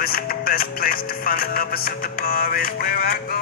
club isn't the best place to find the lovers, so the bar is where I go.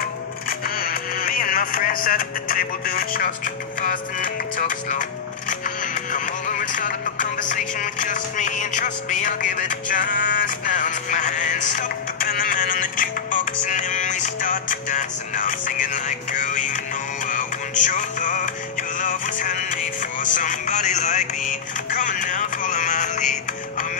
Mm, Me and my friends sat at the table doing shots, tripping fast, and then we talk slow. Mm, Come over and start up a conversation with just me, and trust me, I'll give it a chance. Now take my hand, stop, Van the Man on the jukebox, and then we start to dance. And now I'm singing like, girl, you know I want your love. Your love was handmade for somebody like me.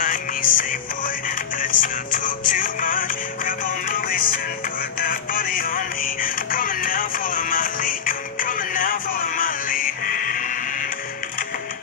Mind me. Say, boy, let's not talk too much. Grab on my waist and put that body on me. Come on now, follow my lead. Come, on now, follow my lead. Mm.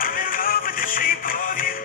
I'm in love with the shape of you.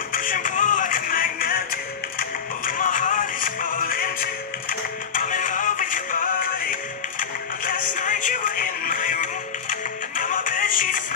We push and pull like a magnet. Although my heart is falling too. I'm in love with your body. Last night you were in my room. And now my bed sheets